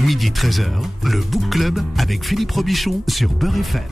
Midi 13h, le Book Club avec Philippe Robichon sur Beurre FM.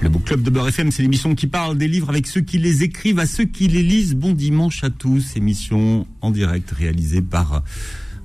Le Book Club de Beurre FM, c'est l'émission qui parle des livres avec ceux qui les écrivent, à ceux qui les lisent. Bon dimanche à tous. Émission en direct réalisée par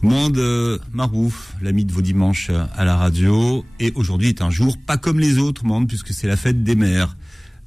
Monde Marouf, l'ami de vos dimanches à la radio. Et aujourd'hui est un jour pas comme les autres, Monde, puisque c'est la fête des mères.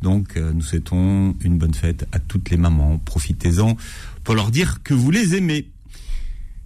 Donc, euh, nous souhaitons une bonne fête à toutes les mamans. Profitez-en pour leur dire que vous les aimez.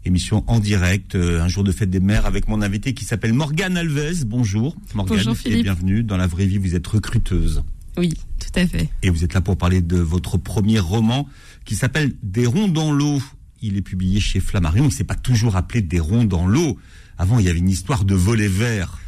Émission en direct, euh, un jour de fête des mères avec mon invité qui s'appelle Morgane Alves. Bonjour Morgane Bonjour, et Philippe. bienvenue. Dans la vraie vie, vous êtes recruteuse. Oui, tout à fait. Et vous êtes là pour parler de votre premier roman qui s'appelle Des ronds dans l'eau. Il est publié chez Flammarion. Il ne s'est pas toujours appelé Des ronds dans l'eau. Avant, il y avait une histoire de volet vert.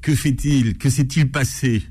Que fait-il? Que s'est-il passé?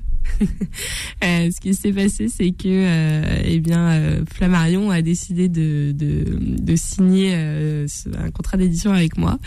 Euh, ce qui s'est passé, c'est que, euh, eh bien, euh, Flammarion a décidé de, de, de signer euh, un contrat d'édition avec moi,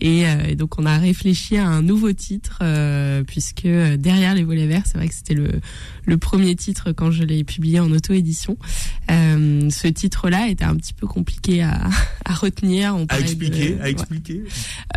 et, euh, et donc on a réfléchi à un nouveau titre, euh, puisque derrière les volets verts, c'est vrai que c'était le, le premier titre quand je l'ai publié en auto-édition. Euh, ce titre-là était un petit peu compliqué à, à retenir. On À parlait de- expliquer À ouais. expliquer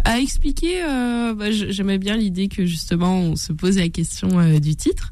À expliquer, euh, bah, j'aimais bien l'idée que justement on se pose la question du titre.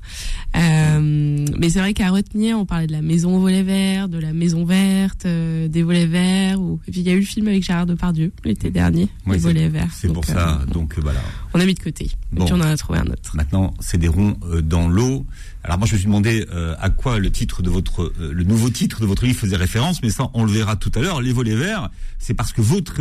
Euh, mais c'est vrai qu'à retenir, on parlait de la maison aux volets verts, de la maison verte, euh, des volets verts. Ou... Et puis il y a eu le film avec Gérard Depardieu l'été dernier, Ouais, les volets verts. C'est pour ça. euh, Donc euh, voilà. on a mis de côté. Bon. Et puis on en a trouvé un autre. Maintenant, c'est des ronds dans l'eau. Alors moi, je me suis demandé euh, à quoi le titre de votre, euh, le nouveau titre de votre livre faisait référence, mais ça, on le verra tout à l'heure. Les volets verts, c'est parce que votre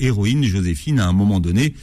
héroïne Joséphine, à un moment donné,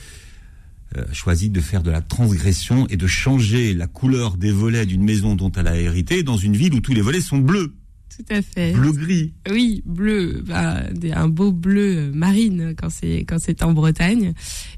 euh, choisit de faire de la transgression et de changer la couleur des volets d'une maison dont elle a hérité dans une ville où tous les volets sont bleus, Tout à fait. bleu-gris. Oui, bleu, bah, un beau bleu marine quand c'est quand c'est en Bretagne.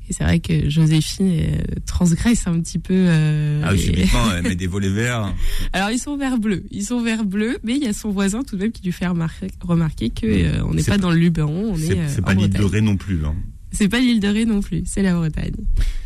Et c'est vrai que Joséphine euh, transgresse un petit peu. euh, Ah, oui, subitement, elle met des volets verts. Alors ils sont vert bleu, ils sont vert bleu, mais il y a son voisin tout de même qui lui fait remarquer, remarquer que euh, on n'est pas pas- dans le Luberon, on est, C'est euh, en pas l'île non plus. hein. C'est pas l'île de Ré non plus, c'est la Bretagne.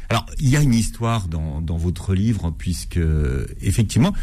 Alors, il y a une histoire dans, dans votre livre, puisque, effectivement,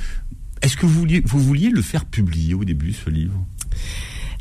est-ce que vous vouliez, vous vouliez le faire publier au début, ce livre?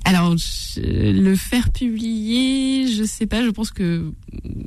Alors le faire publier, je sais pas, je pense que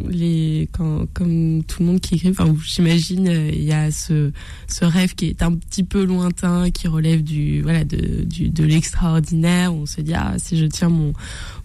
les quand comme tout le monde qui écrit, enfin j'imagine il y a ce ce rêve qui est un petit peu lointain, qui relève du voilà de du de l'extraordinaire. On se dit ah si je tiens mon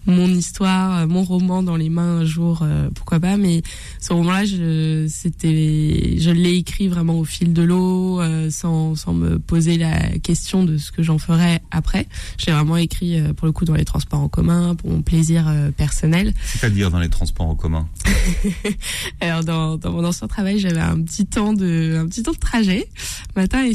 mon histoire, mon roman dans les mains un jour, euh, pourquoi pas. Mais ce roman-là, je, c'était, je l'ai écrit vraiment au fil de l'eau, euh, sans, sans me poser la question de ce que j'en ferais après. J'ai vraiment écrit, euh, pour le coup, dans les transports en commun, pour mon plaisir euh, personnel. C'est-à-dire dans les transports en commun Alors, dans, dans mon ancien travail, j'avais un petit temps de, un petit temps de trajet, matin et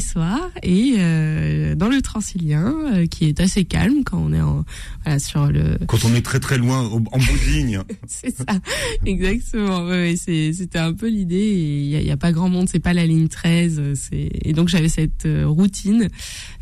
soir, et euh, dans le Transilien, euh, qui est assez calme quand on est en, voilà, sur le, Quand on est très très loin, en bout de ligne. C'est ça, exactement. Ouais, c'était un peu l'idée. Il n'y a, pas grand monde, c'est pas la ligne 13. euh, c'est- Et donc j'avais cette routine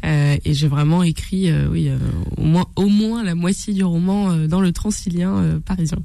euh, et j'ai vraiment écrit, oui, au moins au moins la moitié du roman euh, dans le Transilien euh, parisien.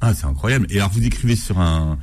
Ah, c'est incroyable. Et alors, vous écrivez sur un,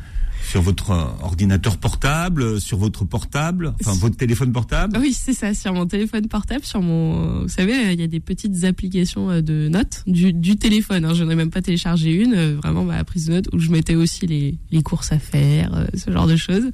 sur votre euh, ordinateur portable, euh, sur votre portable, enfin votre téléphone portable? Oui, c'est ça, sur mon téléphone portable, sur mon, vous savez, il y a des petites applications euh, de notes du, du téléphone. Hein, J'en ai même pas téléchargé une, euh, vraiment ma prise de notes où je mettais aussi les, les courses à faire, euh, ce genre de choses.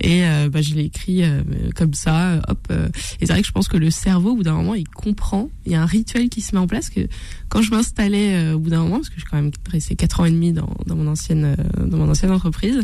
Et euh, bah, je l'ai écrit euh, comme ça, euh, hop. euh. et c'est vrai que je pense que le cerveau, au bout d'un moment, il comprend. Il y a un rituel qui se met en place que quand je m'installais euh, au bout d'un moment, parce que je suis quand même resté quatre ans et demi dans, dans mon ancienne euh, dans mon ancienne entreprise,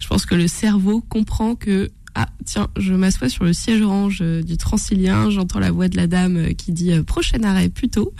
je pense que le cerveau comprend que ah tiens, je m'assois sur le siège orange euh, du Transilien, j'entends la voix de la dame euh, qui dit euh, prochain arrêt plus tôt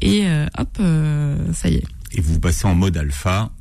et euh, hop, euh, ça y est. Et vous passez en mode alpha.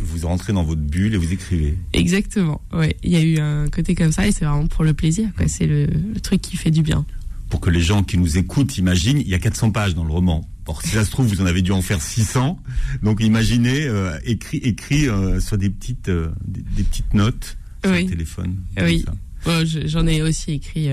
Vous rentrez dans votre bulle et vous écrivez. Exactement. Ouais, il y a eu un côté comme ça et c'est vraiment pour le plaisir quoi, c'est le, le truc qui fait du bien. Pour que les gens qui nous écoutent imaginent, il y a 400 pages dans le roman. Or, si ça se trouve, vous en avez dû en faire 600. Donc, imaginez, euh, écrit, écrit euh, sur des petites, euh, des, des petites notes sur Oui. le téléphone. Oui. Bon, je- J'en ai aussi écrit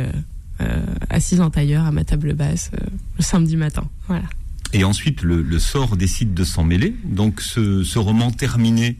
assise en tailleur à ma table basse le samedi matin. Voilà. Et ensuite, le, le sort décide de s'en mêler. Donc, ce, ce roman terminé,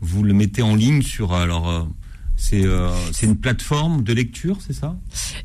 vous le mettez en ligne sur. Alors, c'est euh, une plateforme de lecture, c'est ça?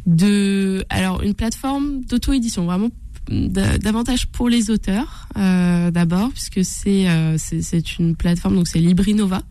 De alors une plateforme d'auto-édition vraiment davantage pour les auteurs euh, d'abord puisque c'est euh, c'est une plateforme donc c'est Librinova.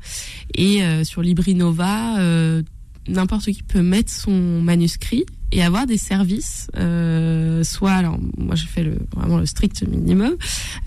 Et euh, sur Librinova euh, n'importe qui peut mettre son manuscrit et avoir des services, euh, soit alors moi j'ai fait le, vraiment le strict minimum,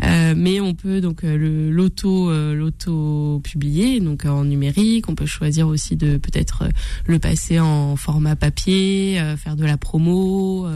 euh, mais on peut donc euh, le l'auto euh, l'auto publier donc en numérique, on peut choisir aussi de peut-être euh, le passer en format papier, euh, faire de la promo,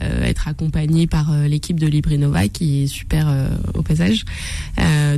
être accompagné par l'équipe de Librinova qui est super au passage.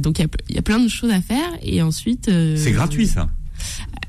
Donc il y a, y a plein de choses à faire et ensuite C'est gratuit ça.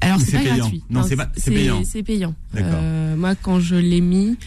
Alors c'est pas payant gratuit. Non, c'est pas- c'est payant. C'est payant. D'accord. Euh, moi, quand je l'ai mis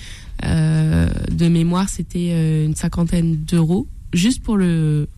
euh, de mémoire, c'était euh, une cinquantaine d'euros juste pour le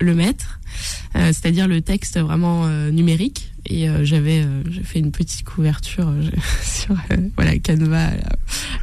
le mettre, euh, c'est-à-dire le texte vraiment numérique. Et euh, j'avais euh, fait une petite couverture euh, sur euh, voilà Canva.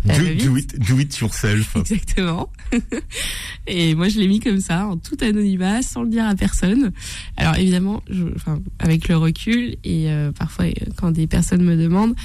là, Do, do it, do it yourself. Exactement. et moi, je l'ai mis comme ça, en tout anonymat, sans le dire à personne. Alors évidemment, je, enfin, avec le recul et euh, parfois quand des personnes me demandent,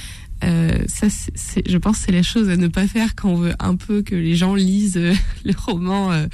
euh, ça, c'est- je pense, c'est la chose à ne pas faire quand on veut un peu que les gens lisent euh, le roman euh,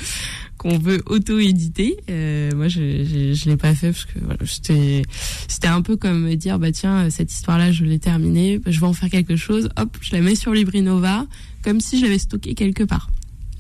qu'on veut auto-éditer. Euh, moi, je, je, je l'ai pas fait parce que voilà, j'étais, c'était un peu comme me dire, bah tiens, cette histoire-là, je l'ai terminée, je vais en faire quelque chose. Hop, je la mets sur Librinova, comme si je l'avais stockée quelque part.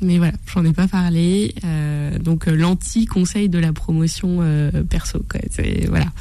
Mais voilà, j'en ai pas parlé. euh, donc euh, l'anti-conseil de la promotion euh, perso, quoi. Voilà.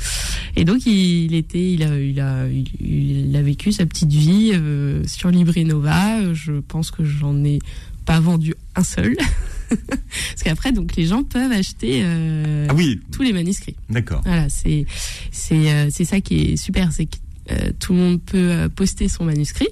Et donc il, était, il a, il a, il, a vécu sa petite vie euh, sur Librinova. Je pense que j'en ai pas vendu un seul, parce qu'après donc les gens peuvent acheter euh, Ah oui, tous les manuscrits. d'accord. Voilà, c'est c'est euh, c'est ça qui est super, c'est que euh, tout le monde peut poster son manuscrit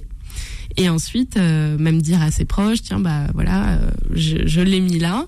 et ensuite euh, même dire à ses proches, tiens bah voilà, euh, je, je l'ai mis là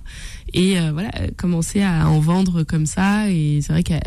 et euh, voilà commencer à en vendre comme ça et c'est vrai qu'à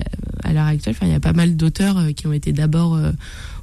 l'heure actuelle, il y a pas mal d'auteurs qui ont été d'abord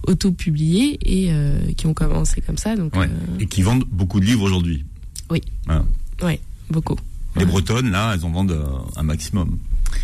auto-publiés et qui ont commencé comme ça donc Ouais. Et qui vendent beaucoup de livres aujourd'hui. Oui. Voilà. ouais, beaucoup. Les. Bretonnes, là, elles en vendent un maximum.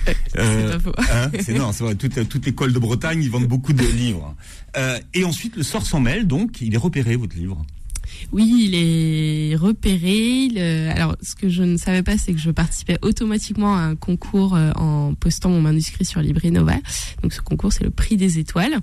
C'est Euh, hein, c'est non, c'est vrai. Toute, toute l'école de Bretagne, ils vendent beaucoup de livres. Euh, et ensuite, le sort s'en mêle, donc il est repéré votre livre. Oui, il est repéré. Euh, alors, ce que je ne savais pas, c'est que je participais automatiquement à un concours euh, en postant mon manuscrit sur Librinova. Donc, ce concours, c'est le prix des étoiles.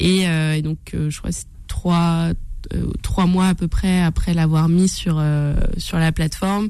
Et, euh, et donc, euh, je crois que c'est trois, euh, trois mois à peu près après l'avoir mis sur, euh, sur la plateforme.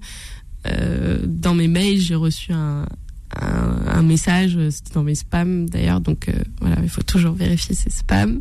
Euh, dans mes mails, j'ai reçu un, un, message, euh, c'était dans mes spams d'ailleurs, donc euh, voilà, il faut toujours vérifier ses spams.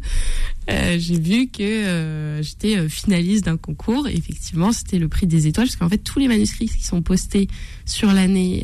Euh, j'ai vu que j'étais finaliste d'un concours. Effectivement, c'était le prix des étoiles, parce qu'en fait, tous les manuscrits qui sont postés sur l'année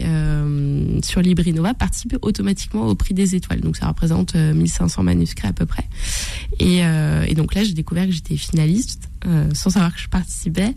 sur Librinova participent automatiquement au prix des étoiles. Donc, ça représente euh, 1500 manuscrits à peu près. Et donc là, j'ai découvert que j'étais finaliste, euh, sans savoir que je participais.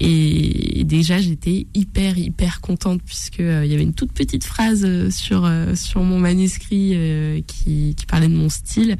Et, déjà, j'étais hyper, hyper contente, puisque euh, il y avait une toute petite phrase euh, sur sur mon manuscrit qui, parlait de mon style.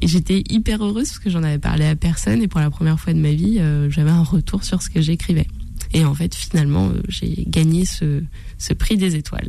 Et j'étais hyper heureuse parce que j'en avais parlé à personne et pour la première fois de ma vie, j'avais un retour sur ce que j'écrivais. Et en fait, finalement, j'ai gagné ce, ce prix des étoiles.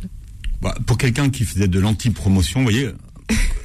Bah, pour quelqu'un qui faisait de l'anti-promotion, vous voyez,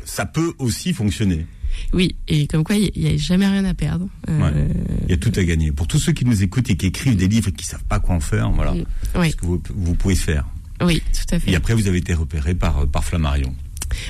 ça peut aussi fonctionner. Oui, et comme quoi, il n'y a, jamais rien à perdre. Euh, Il y a tout à gagner. Pour tous ceux qui nous écoutent et qui écrivent des livres et qui savent pas quoi en faire, voilà, Mm. Oui. ce que vous, vous pouvez faire. Oui, tout à fait. Et après, vous avez été repéré par, par Flammarion.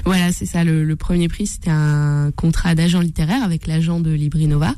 Voilà, c'est ça. Le, le premier prix, c'était un contrat d'agent littéraire avec l'agent de Librinova,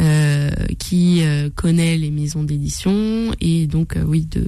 euh, qui euh, connaît les maisons d'édition. Et donc, euh, oui, de,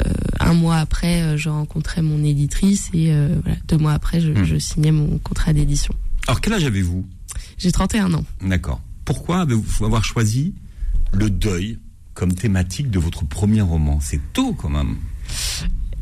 euh, un mois après, euh, je rencontrais mon éditrice et euh, voilà, deux mois après, je, Hmm. je signais mon contrat d'édition. Alors, quel âge avez-vous J'ai 31 ans. D'accord. Pourquoi avez-vous avoir choisi le deuil comme thématique de votre premier roman? C'est tôt quand même.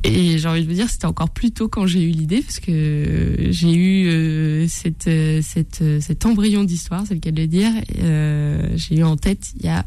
Et j'ai envie de vous dire, c'était encore plus tôt quand j'ai eu l'idée, parce que j'ai eu euh, cette, euh, cette, euh, cet embryon d'histoire, c'est le cas de le dire, euh, j'ai eu en tête il y a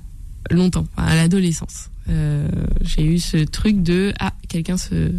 longtemps, à l'adolescence. Euh, j'ai eu ce truc de ah quelqu'un se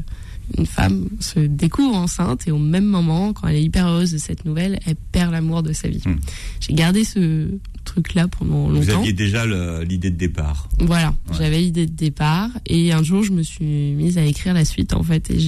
une femme se découvre enceinte et au même moment quand elle est hyper heureuse de cette nouvelle elle perd l'amour de sa vie Hmm. j'ai gardé ce truc là pendant longtemps Vous aviez déjà l'idée de départ. voilà, Ouais. j'avais l'idée de départ et un jour je me suis mise à écrire la suite en fait et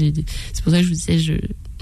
c'est pour ça que je vous disais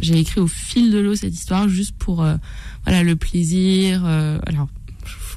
j'ai écrit au fil de l'eau cette histoire juste pour euh, voilà le plaisir euh, alors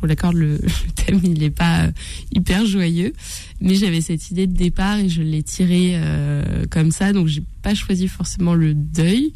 vous l'accorde, le, le thème il n'est pas euh, hyper joyeux, mais j'avais cette idée de départ et je l'ai tiré euh, comme ça, donc j'ai pas choisi forcément le deuil.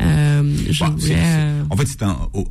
Euh, je Bah, voulais, En fait, c'est un. oh,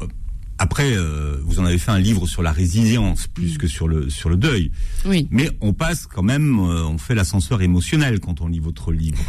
après, euh, vous en avez fait un livre sur la résilience plus Mm. que sur le sur le deuil. oui, Mais on passe quand même, euh, on fait l'ascenseur émotionnel quand on lit votre livre.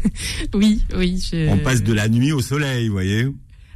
oui, oui. je- On passe de la nuit au soleil, vous voyez.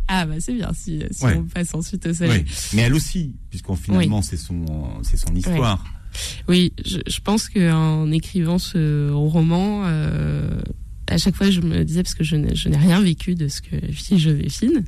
Ah bah c'est bien si, si Ouais. on passe ensuite au. Oui. Mais elle aussi, puisqu'on finalement c'est son c'est son histoire. Oui, je, je pense que en écrivant ce roman, euh, à chaque fois je me disais parce que je n'ai je n'ai rien vécu de ce que vit Joséphine,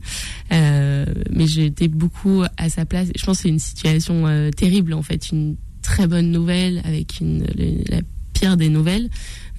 euh, mais j'ai été beaucoup à sa place. Je pense que c'est une situation euh, terrible en fait, une très bonne nouvelle avec une la pire des nouvelles.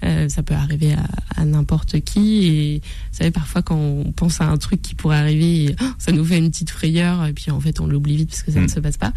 Euh, ça peut arriver à, à n'importe qui. Et vous savez parfois quand on pense à un truc qui pourrait arriver et, oh, ça nous fait une petite frayeur et puis en fait on l'oublie vite parce que ça Mm. ne se passe pas.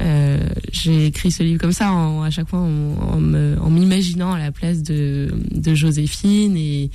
Euh, j'ai écrit ce livre comme ça en, à chaque fois en, en m'imaginant à la place de, de Joséphine. Et,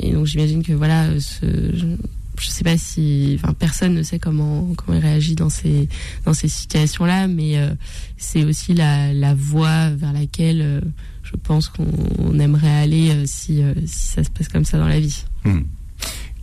et donc j'imagine que voilà ce, je, je sais pas si enfin personne ne sait comment comment il réagit dans ces dans ces situations là mais euh, c'est aussi la, la voie vers laquelle euh, je pense qu'on aimerait aller euh, si si ça se passe comme ça dans la vie Hmm.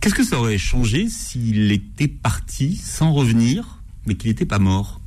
Qu'est-ce que ça aurait changé s'il était parti sans revenir, mais qu'il n'était pas mort?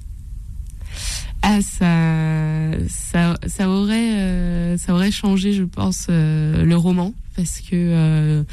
Ah, ça, ça, ça aurait, ça aurait changé, je pense, le roman, parce que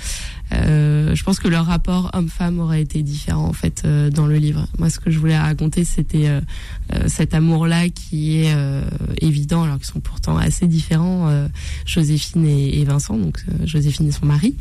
euh, je pense que leur rapport homme-femme aurait été différent en fait euh, dans le livre. Moi, ce que je voulais raconter, c'était euh, cet amour-là qui est évident, alors qu'ils sont pourtant assez différents, Joséphine et, et Vincent, donc Joséphine et son mari.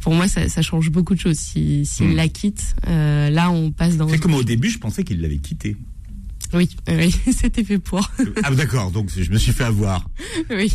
Pour moi, ça, ça change beaucoup de choses. Si, s'il Mm. la quitte, là, on passe dans C'est comme au début, je pensais qu'il l'avait quitté. Oui, oui, c'était fait pour. ah d'accord, donc je me suis fait avoir. Oui,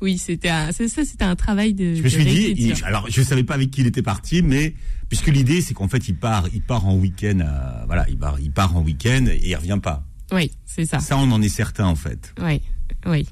oui, c'était ça, c'était un travail de. Je me suis dit, il- alors je savais pas avec qui il était parti, mais puisque l'idée c'est qu'en fait il part, il part en week-end, à- voilà, il part, il part en week-end et il revient pas. Oui, c'est ça. Ça, on en est certain en fait. Oui, oui,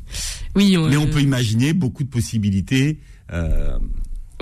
oui. Mais on peut imaginer beaucoup de possibilités. euh,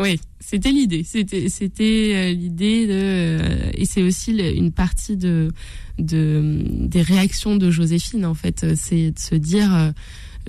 Oui, c'était l'idée. C'était, c'était euh, l'idée de, euh, et c'est aussi une partie de, de des réactions de Joséphine en fait. C'est de se dire, euh,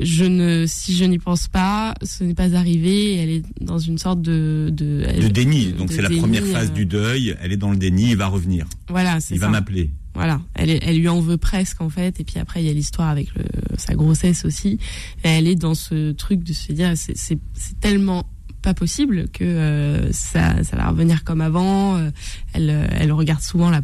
je ne, si je n'y pense pas, ce n'est pas arrivé. Elle est dans une sorte de de, de déni. Donc c'est la première phase euh, du deuil. Elle est dans le déni, il va revenir. Voilà, c'est Il ça. va m'appeler. Voilà, elle, est- elle lui en veut presque en fait, et puis après il y a l'histoire avec le, sa grossesse aussi. Et elle est dans ce truc de se dire c'est c'est c'est tellement pas possible que euh, ça ça va revenir comme avant. Euh, Elle euh, elle regarde souvent la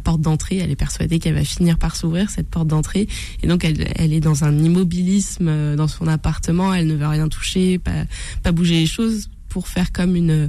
porte d'entrée, elle est persuadée qu'elle va finir par s'ouvrir cette porte d'entrée, et donc elle elle est dans un immobilisme euh, dans son appartement. Elle ne veut rien toucher, pas pas bouger les choses pour faire comme une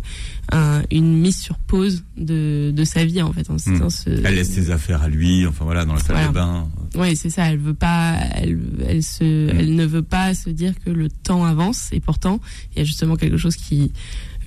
un- une mise sur pause de de sa vie en fait. En Hmm. ce- Elle laisse ses affaires à lui. Enfin voilà, dans la salle Voilà. de bain. oui, c'est ça. Elle veut pas, elle, elle se, Mm. elle ne veut pas se dire que le temps avance. Et pourtant, il y a justement quelque chose qui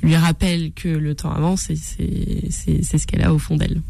lui rappelle que le temps avance. Et c'est, c'est ce qu'elle a au fond d'elle.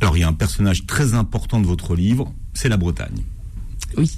Alors il y a un personnage très important de votre livre, c'est la Bretagne. Oui,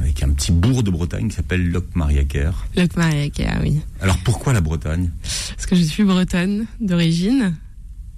Avec un petit bourg de Bretagne qui s'appelle Locke Mariaker. Luc Mariaca, oui. Alors pourquoi la Bretagne? Parce que je suis bretonne d'origine.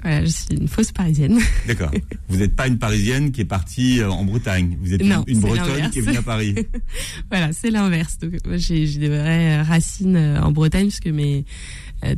Voilà, je suis une fausse parisienne. D'accord. Vous n'êtes pas une Parisienne qui est partie euh, en Bretagne. Vous êtes Non, une, Bretonne qui est venue à Paris. voilà, c'est l'inverse. Donc, moi, j'ai, j'ai des vraies racines euh, en Bretagne puisque mes,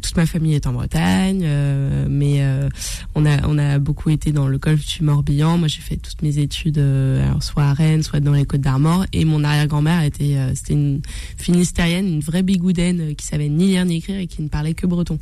toute ma famille est en Bretagne, euh, mais euh, on a on a beaucoup été dans le golfe du Morbihan. Moi, j'ai fait toutes mes études, euh, alors soit à Rennes, soit dans les Côtes d'Armor. Et mon arrière-grand-mère était euh, c'était une finistérienne, une vraie bigoudaine euh, qui savait ni lire ni écrire et qui ne parlait que breton. Donc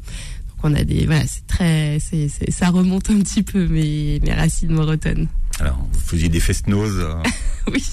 on a des voilà, c'est très c'est- ça remonte un petit peu mes mes racines bretonnes. Alors, vous faisiez des fest-noz euh, oui.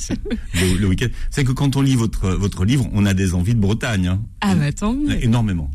le, le week-end. C'est que quand on lit votre, votre livre, on a des envies de Bretagne. hein. Ah bah tant mieux. Énormément.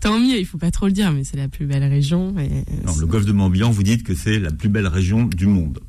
Tant mieux, il faut pas trop le dire, mais c'est la plus belle région. Et, euh, Non, le golfe de Morbihan, vous dites que c'est la plus belle région du monde.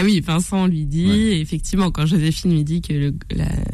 Ah oui, Vincent lui dit, Ouais. et effectivement, quand Joséphine lui dit que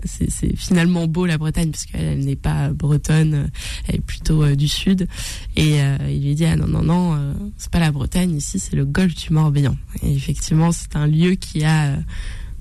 c'est, finalement beau la Bretagne, parce qu'elle elle n'est pas bretonne, elle est plutôt euh, du sud, et euh, il lui dit ah non non non, euh, c'est pas la Bretagne ici, c'est le golfe du Morbihan. Et effectivement, c'est un lieu qui a euh,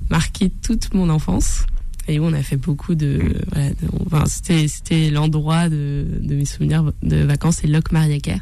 marqué toute mon enfance. et où on a fait beaucoup de, voilà, de- enfin, c'était c'était l'endroit de, de mes souvenirs de vacances, c'est Loc Mariaker.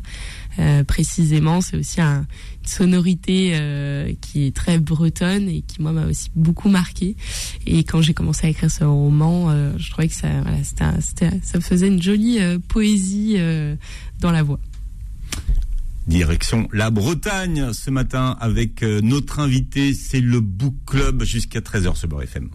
Euh, précisément, c'est aussi un, une sonorité euh, qui est très bretonne et qui moi m'a aussi beaucoup marqué. Et quand j'ai commencé à écrire ce roman, euh, je trouvais que ça, voilà, un- ça faisait une jolie euh, poésie euh, dans la voix. Direction la Bretagne ce matin avec notre invité, c'est le Book Club jusqu'à 13h sur Beurre FM.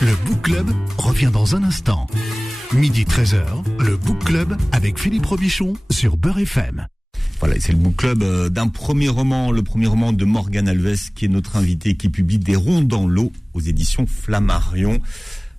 Le Book Club revient dans un instant. Midi 13h, le Book Club avec Philippe Robichon sur Beurre FM. Voilà, et c'est le book club euh, d'un premier roman, le premier roman de Morgane Alves, qui est notre invité, qui publie Des ronds dans l'eau aux éditions Flammarion.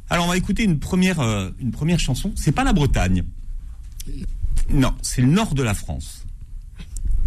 Alors, on va écouter une première, euh, une première chanson. C'est pas la Bretagne. Non, c'est le nord de la France.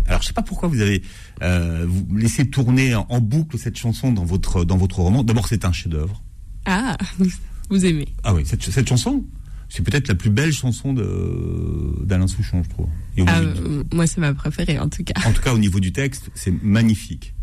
Alors, je sais pas pourquoi vous avez euh, vous laissé tourner en, en boucle cette chanson dans votre, dans votre roman. D'abord, c'est un chef-d'œuvre. Ah, vous aimez Ah oui, cette, cette chanson, c'est peut-être la plus belle chanson d'Alain Souchon, je trouve. Ah, du- euh, Moi, c'est ma préférée en tout cas. en tout cas, au niveau du texte, c'est magnifique.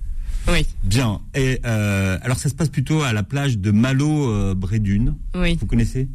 Oui, Bien. Et euh, alors, ça se passe plutôt à la plage de Malo-Brédune. oui. Vous connaissez?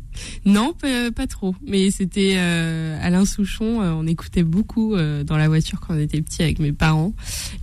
Non, pas, trop. Mais c'était euh, Alain Souchon. euh, on écoutait beaucoup euh, dans la voiture quand on était petit avec mes parents.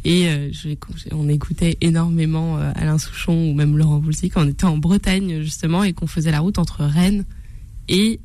Et euh, je- on écoutait énormément euh, Alain Souchon ou même Laurent Voulzy quand on était en Bretagne justement et qu'on faisait la route entre Rennes et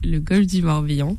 le golfe du Morbihan.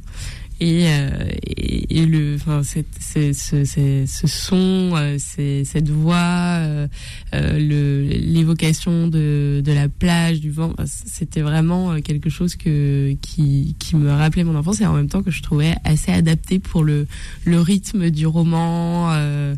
Et, euh, et, et le, enfin, cette- c'est- ce, c'est- ce son, euh, c'est- cette voix, euh, le- l'évocation de, de la plage, du vent, c'était vraiment quelque chose que, qui, qui me rappelait mon enfance et en même temps que je trouvais assez adapté pour le, le rythme du roman. euh,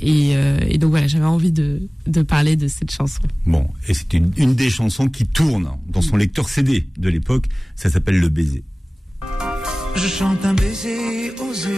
et, euh, et donc voilà, j'avais envie de, de parler de cette chanson. Bon, et c'est une, une des chansons qui tourne dans son lecteur CD de l'époque. Ça s'appelle Le Baiser. Je chante un baiser osé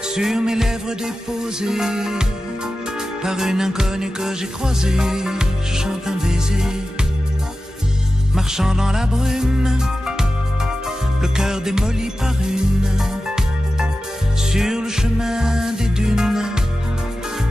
sur mes lèvres déposées par une inconnue que j'ai croisée. Je chante un baiser marchant dans la brume, le cœur démoli par une sur le chemin des dunes,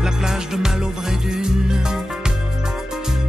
la plage de Malo-Brédune,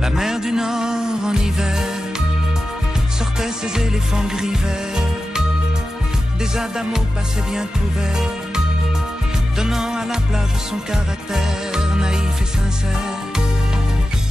la mer du Nord en hiver sortait ses éléphants gris verts des adamos passaient bien couverts, donnant à la plage son caractère naïf et sincère.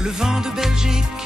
Le vent de Belgique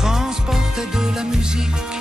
transportait de la musique,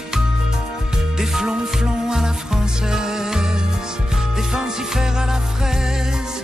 des flonflons à la française, des fancifères à la fraise.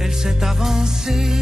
Elle s'est avancée,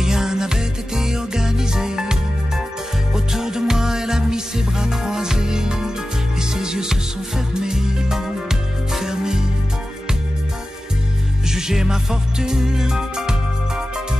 rien n'avait été organisé. Autour de moi, elle a mis ses bras croisés yeux se sont fermés, fermés. Jugez ma fortune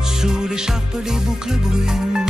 sous l'écharpe, les boucles brunes.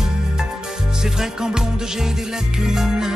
C'est vrai qu'en blonde j'ai des lacunes,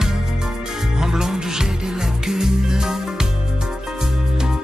en blonde j'ai des lacunes.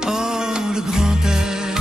Oh, le grand air,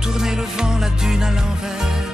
tournez le vent, la dune à l'envers,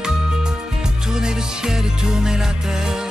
tournez le ciel et tournez la terre.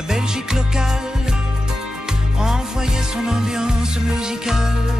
La Belgique locale envoyait son ambiance musicale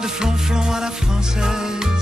de flonflon à la française,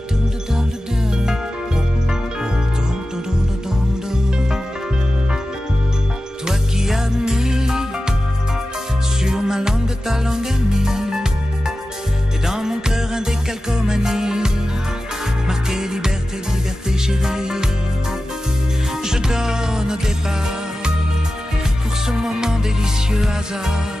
délicieux hasard.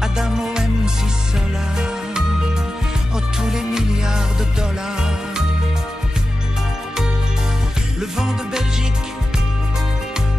Adamo MC Solar, oh tous les milliards de dollars. Le vent de Belgique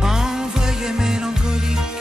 envoyé mélancolique,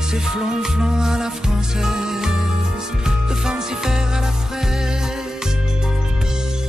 c'est flonflon à la française, de fancifère à la fraise.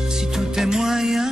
Si tout est moyen,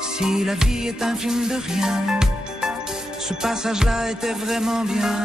si la vie est un film de rien, ce passage-là était vraiment bien,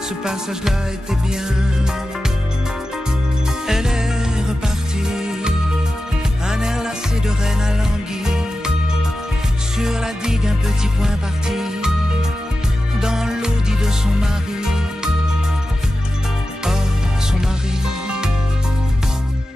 ce passage-là était bien. Elle est repartie, un air lassé de reine à l'anguille sur la digue un petit point parti dans l'audit de son mari. Oh, son mari.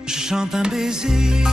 Je chante un baiser,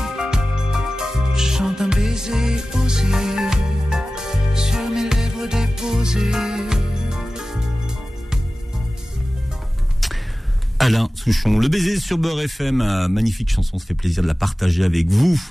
Alain Souchon, le baiser sur Beurre FM, euh, magnifique chanson, ça fait plaisir de la partager avec vous.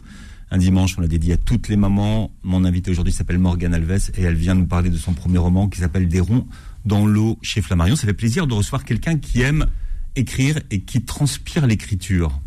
Un dimanche, on l'a dédié à toutes les mamans. Mon invité aujourd'hui s'appelle Morgane Alves et elle vient nous parler de son premier roman qui s'appelle Des ronds dans l'eau chez Flammarion. Ça fait plaisir de recevoir quelqu'un qui aime écrire et qui transpire l'écriture.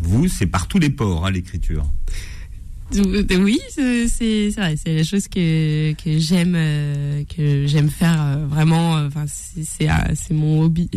Vous, c'est par tous les ports, hein, l'écriture. Oui, c'est vrai, c'est la chose que que j'aime euh, que j'aime faire euh, vraiment. euh, Enfin, c'est c'est euh, mon hobby.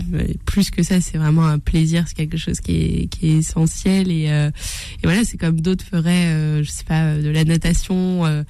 Plus que ça, c'est vraiment un plaisir. C'est quelque chose qui est qui est essentiel et euh, et voilà, c'est comme d'autres feraient, euh, je sais pas, euh, de la natation, euh,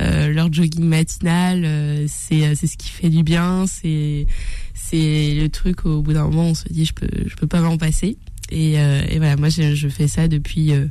euh, leur jogging matinal. euh, c'est euh, c'est ce qui fait du bien. C'est c'est le truc au bout d'un moment, on se dit je peux je peux pas m'en passer. Et, euh, et voilà, moi je, je fais ça depuis euh,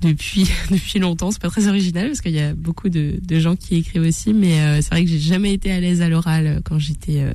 depuis depuis longtemps. C'est pas très original parce qu'il y a beaucoup de, de gens qui écrivent aussi, mais euh, c'est vrai que j'ai jamais été à l'aise à l'oral quand j'étais euh,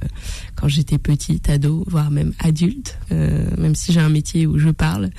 quand j'étais petite, ado, voire même adulte. euh, même si j'ai un métier où je parle.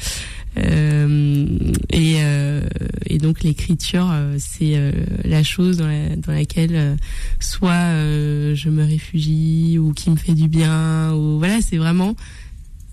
Euh, et, euh, et donc l'écriture, euh, c'est euh, la chose dans, la- dans laquelle euh, soit euh, je me réfugie ou qui me fait du bien. Ou voilà, c'est vraiment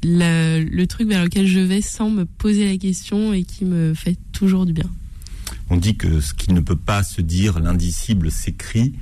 le, le truc vers lequel je vais sans me poser la question et qui me fait toujours du bien. On dit que ce qui ne peut pas se dire, l'indicible s'écrit.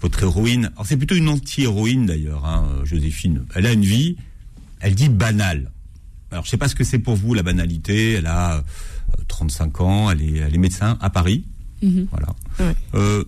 Votre héroïne, alors c'est plutôt une anti-héroïne d'ailleurs, hein, Joséphine. Elle a une vie, elle dit banale. Alors je sais pas ce que c'est pour vous la banalité. Elle a euh, 35 ans, elle est, elle est médecin à Paris. Mhm. Voilà. Ouais. Euh,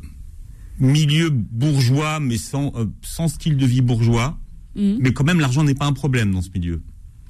milieu bourgeois, mais sans, euh, sans style de vie bourgeois. Mhm. Mais quand même, l'argent n'est pas un problème dans ce milieu.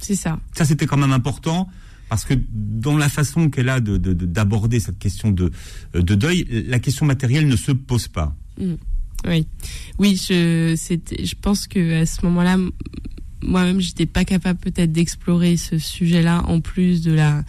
C'est ça. Ça, c'était quand même important parce que dans la façon qu'elle a de- de- de- d'aborder cette question de, de deuil, la question matérielle ne se pose pas. Oui, oui, je, je pense que à ce moment-là, moi-même, j'étais pas capable peut-être d'explorer ce sujet-là en plus de la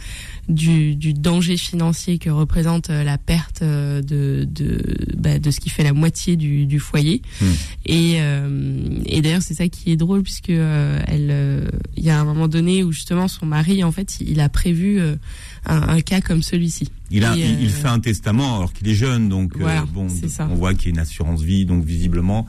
du, du danger financier que représente euh, la perte euh, de de, bah, de ce qui fait la moitié du, du foyer. Mm. Et, euh, et d'ailleurs, c'est ça qui est drôle puisque euh, elle, euh, il y a un moment donné où justement son mari, en fait, il a prévu un, un cas comme celui-ci. Il, a, Et, il, il fait un testament alors qu'il est jeune, donc Voilà, bon, on voit qu'il y a une assurance vie, donc visiblement,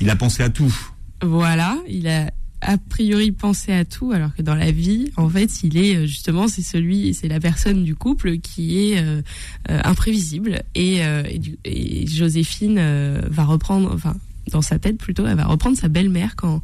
il a pensé à tout. Voilà, il a a priori pensé à tout, alors que dans la vie, en fait, il est euh, justement, c'est celui, c'est la personne du couple qui est euh, euh, imprévisible. Et, euh, et Joséphine euh, va reprendre, enfin, dans sa tête plutôt, elle va reprendre sa belle-mère quand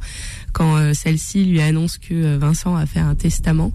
quand euh, celle-ci lui annonce que euh, Vincent a fait un testament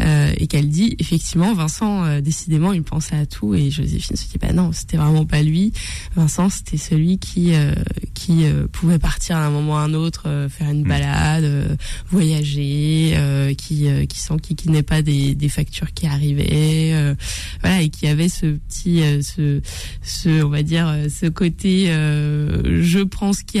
euh, et qu'elle dit effectivement Vincent euh, décidément il pensait à tout et Joséphine se dit bah non c'était vraiment pas lui Vincent c'était celui qui euh, qui euh, pouvait partir à un moment ou à un autre euh, faire une Mm. balade euh, voyager euh, qui euh, qui sent qui, qui n'est pas des, des factures qui arrivaient euh, voilà et qui avait ce petit euh, ce ce on va dire ce côté euh, je prends ce qui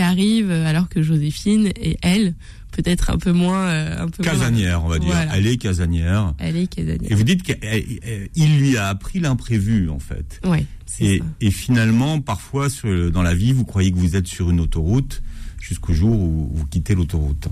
arrive alors que Joséphine et elle peut-être un peu moins euh, un peu moins- Casanière, on va dire. Voilà. Elle est casanière. elle est casanière Et vous dites qu'il lui a appris l'imprévu, en fait. c'est Et, ça et finalement, parfois, sur, le- dans la vie, vous croyez que vous êtes sur une autoroute jusqu'au jour où vous quittez l'autoroute.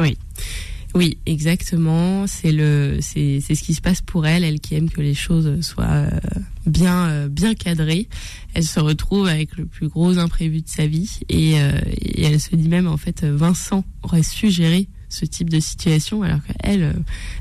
Oui, exactement. C'est le, c'est, c'est ce qui se passe pour elle. Elle qui aime que les choses soient euh, bien, euh, bien cadrées. Elle se retrouve avec le plus gros imprévu de sa vie et, euh, et elle se dit même en fait, Vincent aurait su gérer ce type de situation alors qu'elle,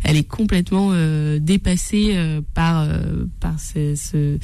elle est complètement euh, dépassée euh, par, euh, par ce, ce-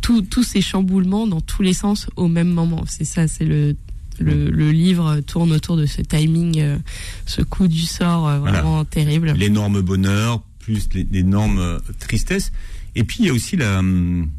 tous ces chamboulements dans tous les sens au même moment. C'est ça, c'est le le, le livre tourne autour de ce timing, euh, ce coup du sort euh, Voilà. vraiment terrible. L'énorme bonheur, plus l'é- l'énorme euh, tristesse. Et puis, il y a aussi la, hum,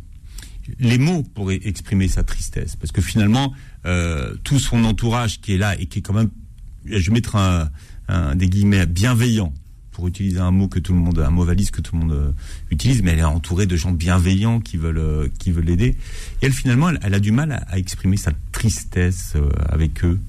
les mots pour e- exprimer sa tristesse. Parce que finalement, euh, tout son entourage qui est là et qui est quand même, je vais mettre un, un- des guillemets, bienveillant, pour utiliser un mot que tout le monde, un mot valise que tout le monde euh, utilise, mais elle est entourée de gens bienveillants qui veulent, euh, qui veulent l'aider. Et elle, finalement, elle, elle a du mal à, à exprimer sa tristesse euh, avec eux.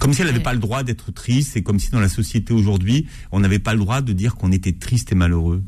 Comme si elle n'avait pas le droit d'être triste, et comme si dans la société aujourd'hui, on n'avait pas le droit de dire qu'on était triste et malheureux.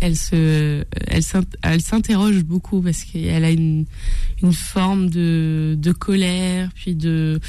Elle se, elle, s'int- elle s'interroge beaucoup parce qu'elle a une, une forme de, de colère, puis de,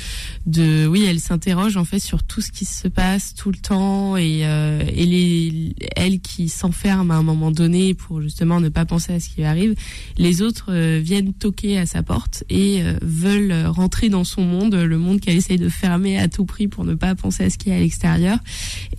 de, oui, elle s'interroge en fait sur tout ce qui se passe tout le temps et, euh, et les, elle qui s'enferme à un moment donné pour justement ne pas penser à ce qui lui arrive, les autres euh, viennent toquer à sa porte et euh, veulent rentrer dans son monde, le monde qu'elle essaye de fermer à tout prix pour ne pas penser à ce qu'il y a à l'extérieur.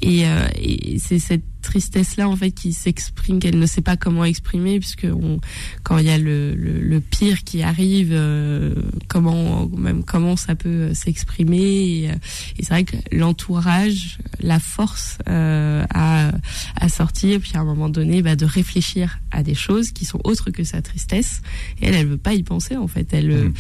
Et, euh, et c'est cette tristesse là en fait qui s'exprime qu'elle ne sait pas comment exprimer puisque on, quand il y a le, le, le pire qui arrive euh, comment même comment ça peut euh, s'exprimer et, euh, et c'est vrai que l'entourage la force euh, à, à sortir puis à un moment donné bah, de réfléchir à des choses qui sont autres que sa tristesse et elle elle veut pas y penser en fait elle Mm.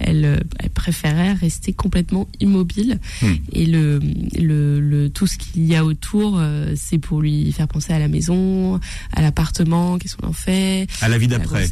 elle, euh, elle préférait rester complètement immobile Mm. et le, le, le tout ce qu'il y a autour c'est pour lui faire penser à la maison à l'appartement qu'est-ce qu'on en fait À la vie d'après.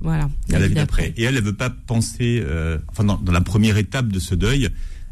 voilà À la vie d'après. Et elle, elle veut pas penser, euh, enfin, dans, dans la première étape de ce deuil,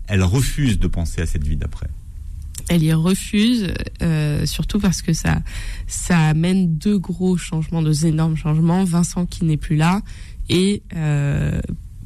elle refuse de penser à cette vie d'après. elle y refuse, euh, surtout parce que ça, ça amène deux gros changements, deux énormes changements. Vincent qui n'est plus là et euh,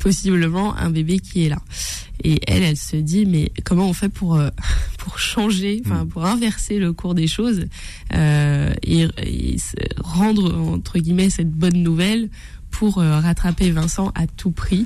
possiblement un bébé qui est là. Et elle, elle se dit mais comment on fait pour euh, pour changer, enfin Mm. pour inverser le cours des choses euh, et, rendre entre guillemets cette bonne nouvelle pour euh, rattraper Vincent à tout prix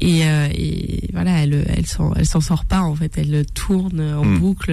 et, euh, et voilà elle elle s'en elle s'en sort pas en fait elle tourne en Mm. boucle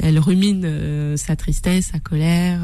elle rumine sa tristesse sa colère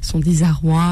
son désarroi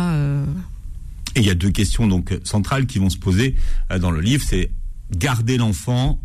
Et il y a deux questions donc centrales qui vont se poser euh, dans le livre, c'est garder l'enfant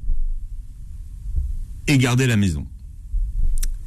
et garder la maison.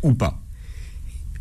Ou pas.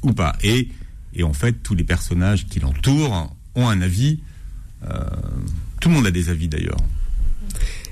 Ou pas. Et, et en fait, tous les personnages qui l'entourent ont un avis. Euh, tout le monde a des avis d'ailleurs.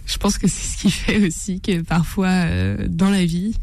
Je pense que c'est ce qui fait aussi que parfois euh, dans la vie,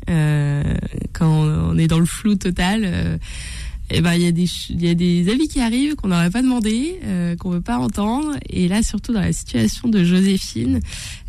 quand on est dans le flou total, euh, eh ben il y a des avis qui arrivent qu'on n'aurait pas demandé, euh, qu'on veut pas entendre. Et là, surtout dans la situation de Joséphine,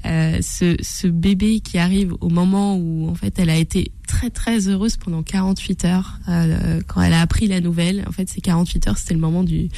euh, ce, bébé qui arrive au moment où en fait elle a été très très heureuse pendant 48 heures euh, quand elle a appris la nouvelle. En fait, ces 48 heures, c'était le moment du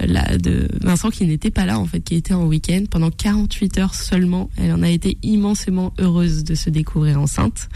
la, de Vincent qui n'était pas là en fait, qui était en week-end pendant 48 heures seulement. Elle en a été immensément heureuse de se découvrir enceinte.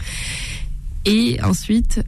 Et ensuite,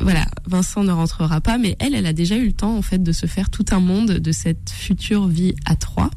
voilà, Vincent ne rentrera pas, mais elle, elle a déjà eu le temps en fait de se faire tout un monde de cette future vie à trois.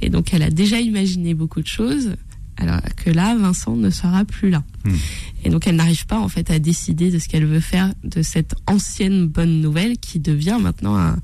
Et donc, elle a déjà imaginé beaucoup de choses. Alors que là, Vincent ne sera plus là. Hmm. Et donc, elle n'arrive pas en fait à décider de ce qu'elle veut faire de cette ancienne bonne nouvelle qui devient maintenant un,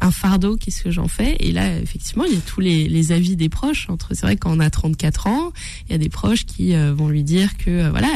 un fardeau. Qu'est-ce que j'en fais Et là, effectivement, il y a tous les, les avis des proches. Entre, c'est vrai quand on a 34 ans, il y a des proches qui euh, vont lui dire que euh, voilà,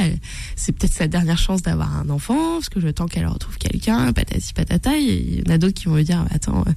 c'est peut-être sa dernière chance d'avoir un enfant, parce que le temps qu'elle retrouve quelqu'un, patati patata. Il y en a d'autres qui vont lui dire, attends, euh,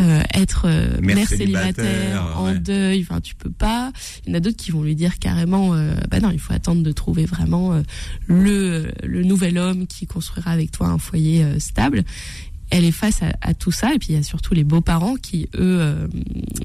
euh, être euh, Mère célibataire, en ouais. deuil, enfin tu peux pas. Il y en a d'autres qui vont lui dire carrément, euh, bah non, il faut attendre de trouver vraiment euh, le le nouvel homme qui construira avec toi un foyer euh, stable. Elle est face à, à tout ça et puis il y a surtout les beaux-parents qui eux, euh,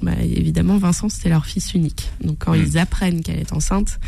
bah, évidemment Vincent c'était leur fils unique. Donc quand Mm. ils apprennent qu'elle est enceinte,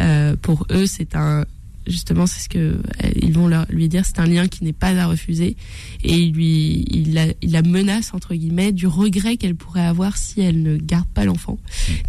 euh, pour eux c'est un justement c'est ce que euh, ils vont leur, lui dire c'est un lien qui n'est pas à refuser et il lui il la, il la menace entre guillemets du regret qu'elle pourrait avoir si elle ne garde pas l'enfant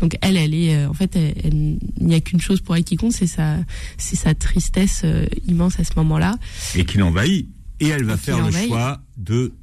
donc elle elle est euh, en fait elle- elle- il n'y a qu'une chose pour elle qui compte c'est sa c'est sa tristesse euh, immense à ce moment là Et qui l'envahit. Et elle va Et faire le choix de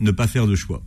ne pas faire de choix.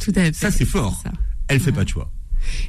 tout à fait Ça, c'est fort. ça. Elle fait Ouais. pas de choix.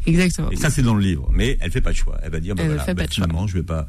exactement Et ça, c'est dans le livre. Mais elle fait pas de choix. Elle va dire, bah, Elle voilà, fait bah, pas de choix. je vais pas,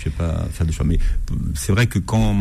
je vais pas faire de choix. Mais euh, c'est vrai que quand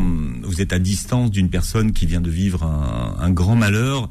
vous êtes à distance d'une personne qui vient de vivre un, un grand malheur,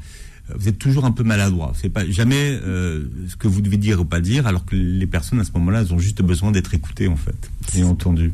euh, vous êtes toujours un peu maladroit. C'est pas jamais euh, ce que vous devez dire ou pas dire, alors que les personnes à ce moment-là, elles ont juste besoin d'être écoutées en fait et entendues.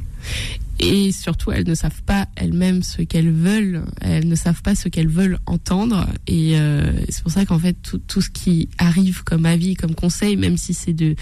Et surtout elles ne savent pas elles-mêmes ce qu'elles veulent. Elles ne savent pas ce qu'elles veulent entendre. Et euh, c'est pour ça qu'en fait tout, tout ce qui arrive comme avis comme conseil même si c'est de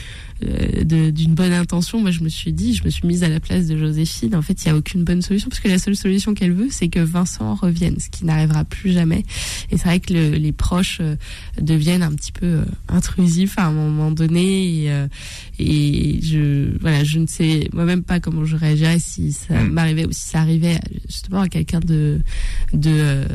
euh, d'une bonne intention moi je me suis dit je me suis mise à la place de Joséphine. En fait il y a aucune bonne solution. Parce que la seule solution qu'elle veut c'est que Vincent revienne ce qui n'arrivera plus jamais. Et c'est vrai que le- les proches euh, deviennent un petit peu euh, intrusifs à un moment donné. Et, euh, et je voilà je ne sais moi-même pas comment je réagirais si ça Mm. m'arrivait ou si ça arrivait justement à quelqu'un de de, euh,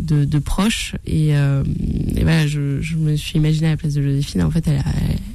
de de proche et, euh, et voilà je, je me suis imaginé à la place de Joséphine en fait elle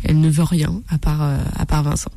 elle, ne veut rien à part euh, à part Vincent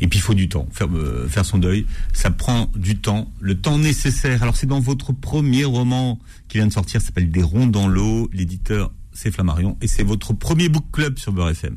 Et puis il faut du temps, faire, euh, faire son deuil. Ça prend du temps, le temps nécessaire. Alors c'est dans votre premier roman qui vient de sortir, ça s'appelle Des ronds dans l'eau. L'éditeur c'est Flammarion et c'est votre premier book club sur Beurre FM.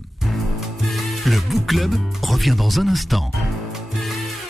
Le Book Club revient dans un instant.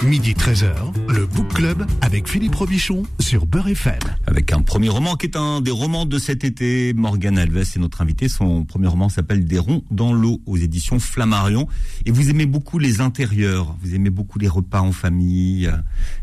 Midi 13h, le Book Club avec Philippe Robichon sur Beurre FM. Avec un premier roman qui est un des romans de cet été. Morgane Alves est notre invité. Son premier roman s'appelle Des ronds dans l'eau aux éditions Flammarion. Et vous aimez beaucoup les intérieurs. Vous aimez beaucoup les repas en famille, euh,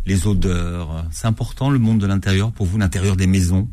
les odeurs. C'est important le monde de l'intérieur pour vous, l'intérieur des maisons.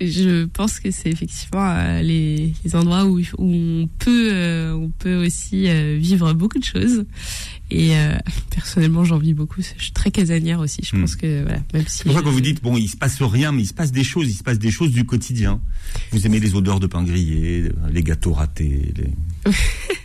Je pense que c'est effectivement euh, les, les endroits où, où on peut euh, on peut aussi euh, vivre beaucoup de choses. Et euh, personnellement, j'en vis beaucoup. Je suis très casanière aussi. Je Hmm. pense que voilà, même si C'est pour ça que vous dites, bon, il se passe rien, mais il se passe des choses, il se passe des choses du quotidien. Vous aimez les odeurs de pain grillé, les gâteaux ratés, les...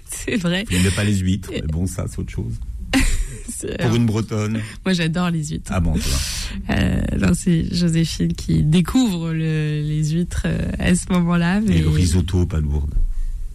c'est vrai. vous n'aimez pas les huîtres, mais bon, ça, c'est autre chose. Pour une bretonne. Moi, j'adore les huîtres. Ah bon, tu vois. Euh, c'est Joséphine qui découvre le- les huîtres euh, à ce moment-là. Mais Et le risotto, pas lourde.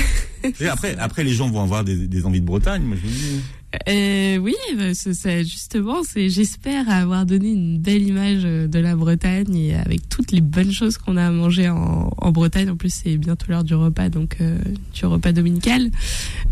Et après, après, les gens vont avoir des, des envies de Bretagne, moi je vous dis. Euh, oui, c'est- c'est- justement, j'espère avoir donné une belle image euh, de la Bretagne et avec toutes les bonnes choses qu'on a à manger en, en Bretagne. En plus, c'est bientôt l'heure du repas, donc euh, du repas dominical.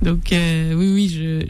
Donc euh, oui, oui,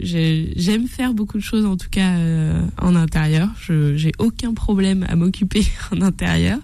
j'aime faire beaucoup de choses en tout cas euh, en intérieur. Je j'ai aucun problème à m'occuper en intérieur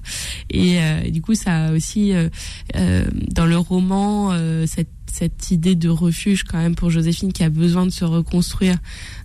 et, euh, du coup, ça a aussi euh, euh, dans le roman euh, cette cette idée de refuge quand même pour Joséphine qui a besoin de se reconstruire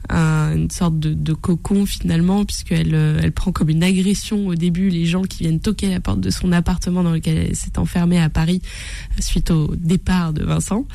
un- une sorte de, cocon finalement puisqu'elle euh, elle prend comme une agression au début les gens qui viennent toquer la porte de son appartement dans lequel elle s'est enfermée à Paris suite au départ de Vincent.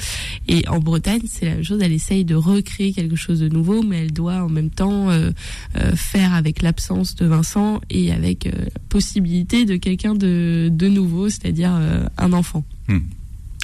Et en Bretagne c'est la même chose. Elle essaye de recréer quelque chose de nouveau mais elle doit en même temps euh, euh, faire avec l'absence de Vincent et avec la possibilité de quelqu'un de, nouveau c'est-à-dire un enfant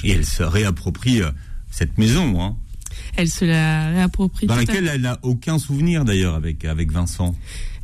Et elle se réapproprie euh, cette maison, hein, elle se la réapproprie dans laquelle elle n'a aucun souvenir d'ailleurs avec, avec Vincent.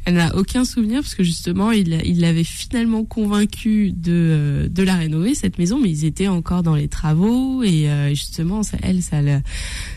Elle n'a aucun souvenir parce que justement, il l'avait finalement convaincu de euh, de la rénover cette maison, mais ils étaient encore dans les travaux et euh, justement, elle, ça l'a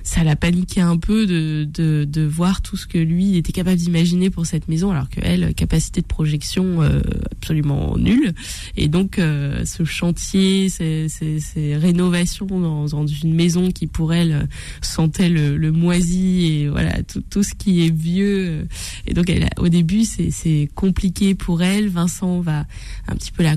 ça paniqué un peu de, de de voir tout ce que lui était capable d'imaginer pour cette maison, alors que elle, capacité de projection euh, absolument nulle. Et donc, ce chantier, ces, ces, ces rénovations dans, une maison qui pour elle sentait le, le moisi et voilà tout tout ce qui est vieux. et donc, elle, au début, c'est c'est compliqué pour elle. Vincent va un petit peu la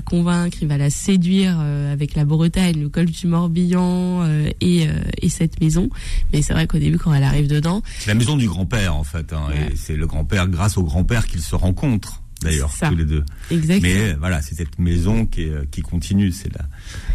convaincre, il va la séduire euh, avec la Bretagne, le col du Morbihan euh, et, euh, et cette maison. Mais c'est vrai qu'au début, quand elle arrive dedans, C'est la maison du grand-père en fait. hein, Ouais. Et c'est le grand-père, grâce au grand-père, qu'ils se rencontrent d'ailleurs tous les deux. exactement. Mais voilà, c'est cette maison qui, est, qui continue, c'est la,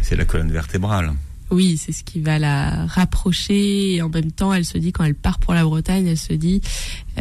c'est la colonne vertébrale. Oui, c'est ce qui va la rapprocher et en même temps, elle se dit quand elle part pour la Bretagne, elle se dit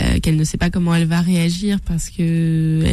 euh, qu'elle ne sait pas comment elle va réagir parce que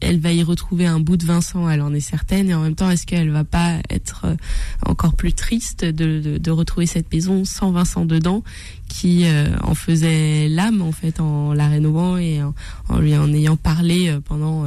elle va y retrouver un bout de Vincent, elle en est certaine, et en même temps, est-ce qu'elle va pas être euh, encore plus triste de, retrouver cette maison sans Vincent dedans, qui euh, en faisait l'âme en fait en la rénovant et en, lui en ayant parlé pendant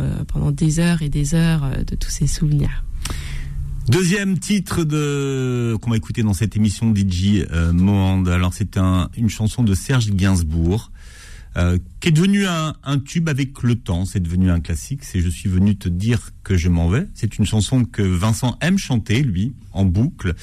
des heures et des heures de tous ses souvenirs. Deuxième titre de qu'on va écouter dans cette émission DJ euh. Alors c'est un, une chanson de Serge Gainsbourg euh, qui est devenu un, un tube avec le temps. C'est devenu un classique. C'est Je suis venu te dire que je m'en vais. C'est une chanson que Vincent aime chanter lui en boucle.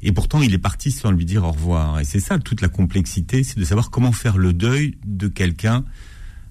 Et pourtant, il est parti sans lui dire au revoir. Et c'est ça toute la complexité, c'est de savoir comment faire le deuil de quelqu'un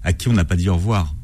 à qui on n'a pas dit au revoir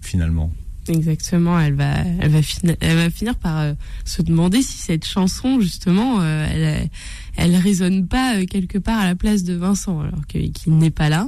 finalement. Exactement, elle va, elle va, finir, elle va finir par euh, se demander si cette chanson, justement, euh, elle, elle résonne pas euh, quelque part à la place de Vincent, alors qu'il n'est pas là.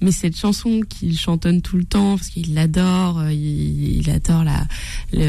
Mais cette chanson qu'il chantonne tout le temps, parce qu'il l'adore, il, adore la,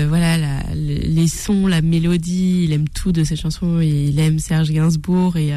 voilà, les sons, la mélodie, il aime tout de cette chanson, il aime Serge Gainsbourg, et,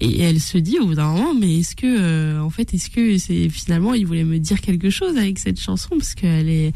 et elle se dit au bout d'un moment, mais est-ce que, en fait, est-ce que c'est finalement, il voulait me dire quelque chose avec cette chanson, parce qu'elle est,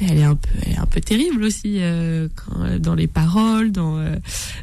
elle est un peu, elle est un peu terrible aussi euh, quand, dans les paroles, dans euh,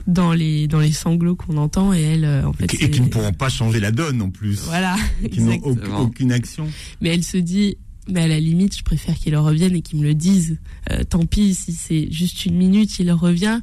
dans les dans les sanglots qu'on entend et elle, euh, en fait, Et qui ne pourront pas changer la donne en plus. voilà, Qui n'ont aucune action. Mais elle se dit, mais à la limite, je préfère qu'il revienne et qu'il me le dise. Euh, tant pis, si c'est juste une minute, il revient,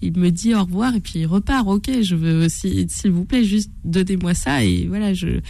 il me dit au revoir et puis il repart. Ok, je veux aussi, s'il vous plaît, juste donnez-moi ça et voilà. Je,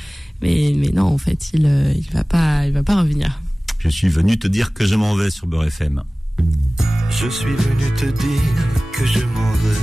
mais mais non, en fait, il euh, il va pas, il va pas revenir. Je suis venu te dire que je m'en vais sur Beurre FM. Je suis venu te dire que je m'en vais.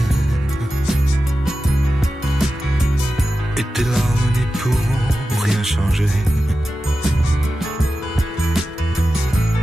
Et tes larmes n'y pourront rien changer.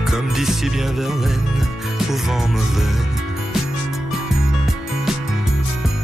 Comme d'ici bien Verlaine, au vent mauvais.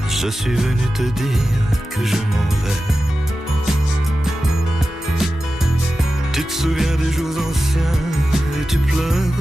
Je suis venu te dire que je m'en vais. Tu te souviens des jours anciens et tu pleures.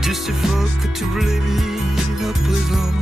Tu suffoques, tu blémis à présent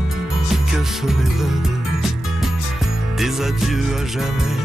qu'à sonner l'heure des adieux à jamais.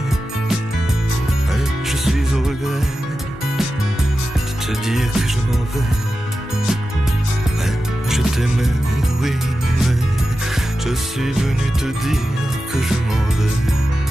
Ouais, je suis au regret de te dire que je m'en vais. Ouais, je t'aimais, oui, mais je suis venu te dire que je m'en vais.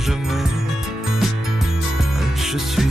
Jamais Je suis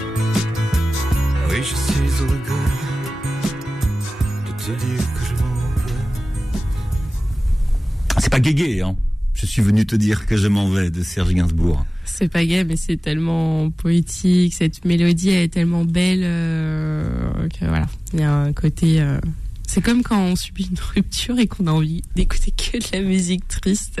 te dire que je m'en vais de Serge Gainsbourg. C'est pas gay, mais c'est tellement poétique. Cette mélodie elle est tellement belle euh, voilà, il y a un côté. euh, c'est comme quand on subit une rupture et qu'on a envie d'écouter que de la musique triste.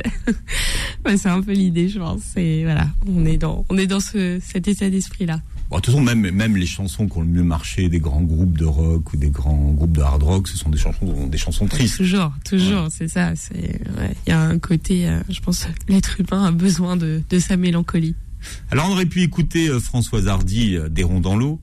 Ouais, c'est un peu l'idée, je pense. C'est voilà, on est dans, on est dans ce, cet état d'esprit là. Bon, de toute façon, même, même les chansons qui ont le mieux marché des grands groupes de rock ou des grands groupes de hard rock, ce sont des chansons, des chansons tristes. Toujours, toujours, c'est ça. C'est, ouais, il y a un côté, euh, je pense, l'être humain a besoin de, de sa mélancolie. Alors, on aurait pu écouter euh, Françoise Hardy, euh, Des ronds dans l'eau.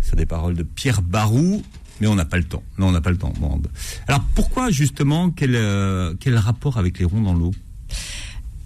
C'est des paroles de Pierre Barou, mais on n'a pas le temps. Non, on n'a pas le temps. Bon. Alors, pourquoi, justement, quel, euh, quel rapport avec les ronds dans l'eau?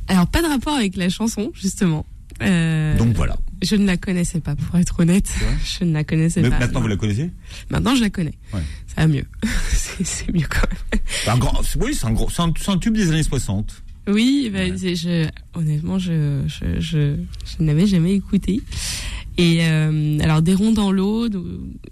Alors, pas de rapport avec la chanson, justement. Euh, Donc, voilà. Je ne la connaissais pas, pour être honnête. Je ne la connaissais Mais pas. maintenant, non. vous la connaissez Maintenant, je la connais. Ouais. Ça va mieux. c'est mieux quand même. C'est un grand, Oui, c'est un, gros- c'est un, un tube des années 60. Oui, bah, Ouais. c'est- je, honnêtement, je, je, je, je n'avais jamais écouté. Et euh, alors des ronds dans l'eau,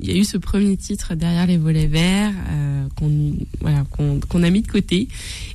il y a eu ce premier titre derrière les volets verts euh, qu'on voilà qu'on a mis de côté.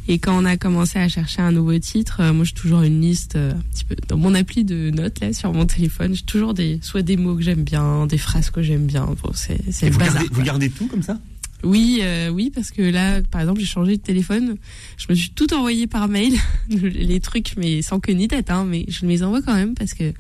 Et quand on a commencé à chercher un nouveau titre, euh, moi j'ai toujours une liste un petit peu dans mon appli de notes là sur mon téléphone. J'ai toujours des soit des mots que j'aime bien, des phrases que j'aime bien. Bon, c'est c'est Et le vous, bazar, gardez, quoi. vous gardez tout comme ça? Oui, euh, oui, parce que là, par exemple, j'ai changé de téléphone. Je me suis tout envoyé par mail, les trucs, mais sans queue ni tête, hein, mais je les envoie quand même parce que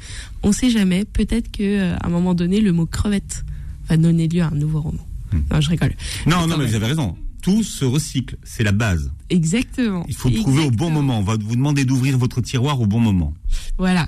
on sait jamais. Peut-être que euh, à un moment donné, le mot crevette va donner lieu à un nouveau roman. Hmm. Non, je rigole. Non, non, mais vous avez raison. Tout se recycle, c'est la base. Exactement. Il faut trouver au bon moment. On va vous demander d'ouvrir votre tiroir au bon moment. Voilà.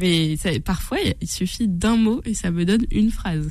Mais parfois, il suffit d'un mot et ça me donne une phrase.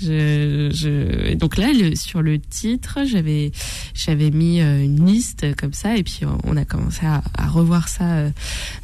Je, je, donc là, sur le titre, j'avais, j'avais mis euh, une liste comme ça, et puis on a commencé à, revoir ça, euh,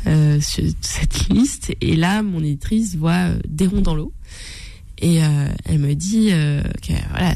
euh, cette liste. Et là, mon éditrice voit euh, des ronds dans l'eau. Et euh, elle me dit euh, que voilà,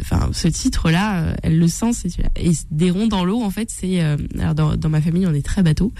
enfin ce titre-là, euh, elle le sent, c'est. Et des ronds dans l'eau, en fait, c'est alors dans, dans ma famille, on est très bateau,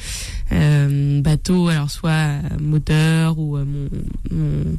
bateau, alors soit moteur ou mon mon,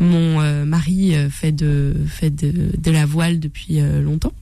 mon mari fait de fait de, de la voile depuis longtemps.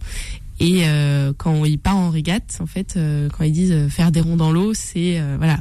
Et euh, quand il part en régate, en fait, euh, quand ils disent faire des ronds dans l'eau, c'est euh, voilà,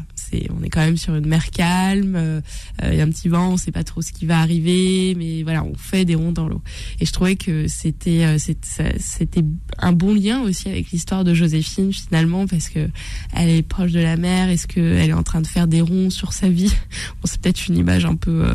on est quand même sur une mer calme, euh, euh, il y a un petit vent, on sait pas trop ce qui va arriver, mais voilà, on fait des ronds dans l'eau. Et je trouvais que c'était euh, c'était un bon lien aussi avec l'histoire de Joséphine finalement parce que elle est proche de la mer. Est-ce que elle est en train de faire des ronds sur sa vie? Bon, c'est peut-être une image un peu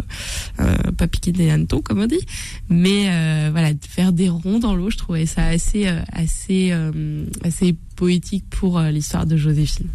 euh, pas piquée des hannetons comme on dit, mais voilà, de faire des ronds dans l'eau, je trouvais ça assez assez euh, assez poétique pour l'histoire de Joséphine.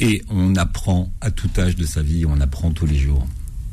Et on apprend à tout âge de sa vie, on apprend tous les jours.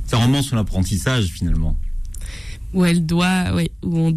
C'est un roman sur l'apprentissage finalement. où elle doit, ouais, où,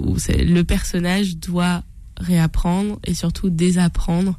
le personnage doit réapprendre et surtout désapprendre.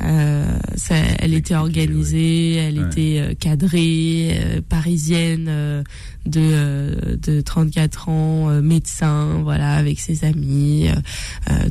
Euh, ça, elle était organisée, elle Ouais. était euh, cadrée, euh, parisienne, euh, de, euh, de 34 ans, euh, médecin, voilà, avec ses amis,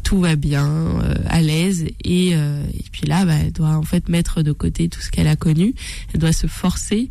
tout va bien, euh, à l'aise. Et, euh, et puis là, bah, elle doit en fait mettre de côté tout ce qu'elle a connu. Elle doit se forcer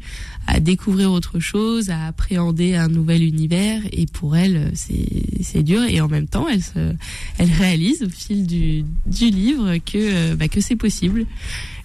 à découvrir autre chose, à appréhender un nouvel univers. Et pour elle, c'est c'est dur. Et en même temps, elle se, elle réalise au fil du, du livre que bah, que c'est possible.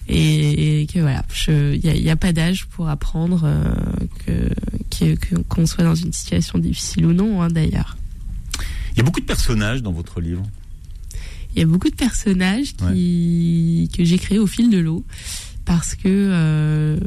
Et, et que voilà, il n'y a, pas d'âge pour apprendre euh, que qu'on soit dans une situation difficile ou non, hein, d'ailleurs. Il y a beaucoup de personnages dans votre livre. Il y a beaucoup de personnages qui, que j'ai créés au fil de l'eau parce que euh,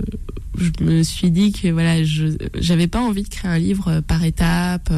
je me suis dit que voilà, je j'avais pas envie de créer un livre par étapes.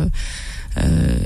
Euh, euh,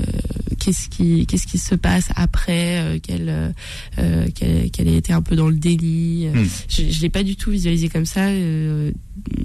qu'est-ce qui qu'est-ce qui se passe après euh, qu'elle euh, qu'elle qu'elle ait été un peu dans le déni euh, Hmm. je, je l'ai pas du tout visualisé comme ça euh,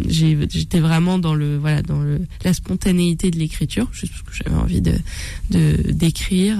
j'étais vraiment dans le voilà dans le la spontanéité de l'écriture juste parce que j'avais envie de de d'écrire.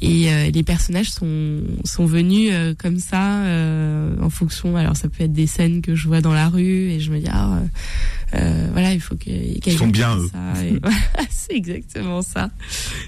Et euh, les personnages sont sont venus euh, comme ça euh, en fonction. Alors ça peut être des scènes que je vois dans la rue et je me dis ah euh, euh, voilà il faut que Ils sont bien, eux. voilà, c'est exactement ça.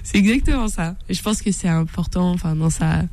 C'est exactement ça. Et je pense que c'est important enfin dans sa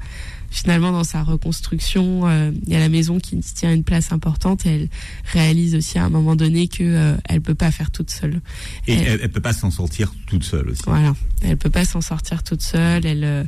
finalement dans sa reconstruction euh, il y a la maison qui tient une place importante et elle réalise aussi à un moment donné que euh, elle peut pas faire toute seule Et Elle- elle, peut pas s'en sortir toute seule aussi. voilà, elle peut pas s'en sortir toute seule. Elle, euh,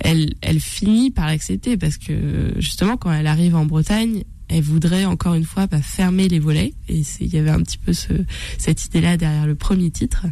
elle, elle finit par l'accepter parce que justement, quand elle arrive en Bretagne, elle voudrait encore une fois bah, fermer les volets. Et il y avait un petit peu ce, cette idée-là derrière le premier titre.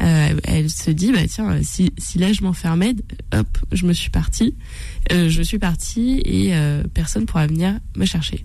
Euh, elle se dit, bah tiens, si, si là je m'enfermais, hop, je me suis partie, Euh, je suis partie et euh, personne pourra venir me chercher.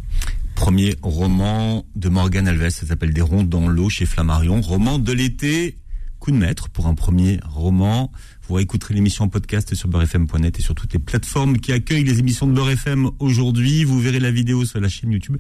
Premier roman de Morgane Alves, ça s'appelle Des ronds dans l'eau chez Flammarion. Roman de l'été, coup de maître pour un premier roman. Vous réécouterez l'émission en podcast sur beurrefm.net et sur toutes les plateformes qui accueillent les émissions de Beurre FM aujourd'hui. Vous verrez la vidéo sur la chaîne YouTube.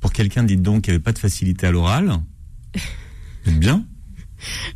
Pour quelqu'un, dites donc, qui avait pas de facilité à l'oral. Vous êtes bien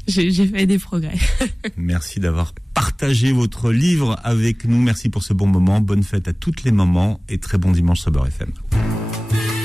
J'ai j'ai fait des progrès. Merci d'avoir partagé votre livre avec nous. Merci pour ce bon moment. Bonne fête à toutes les mamans et très bon dimanche sur Beurre FM.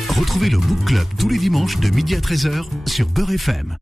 Retrouvez le Book Club tous les dimanches de midi à 13h sur Beurre FM.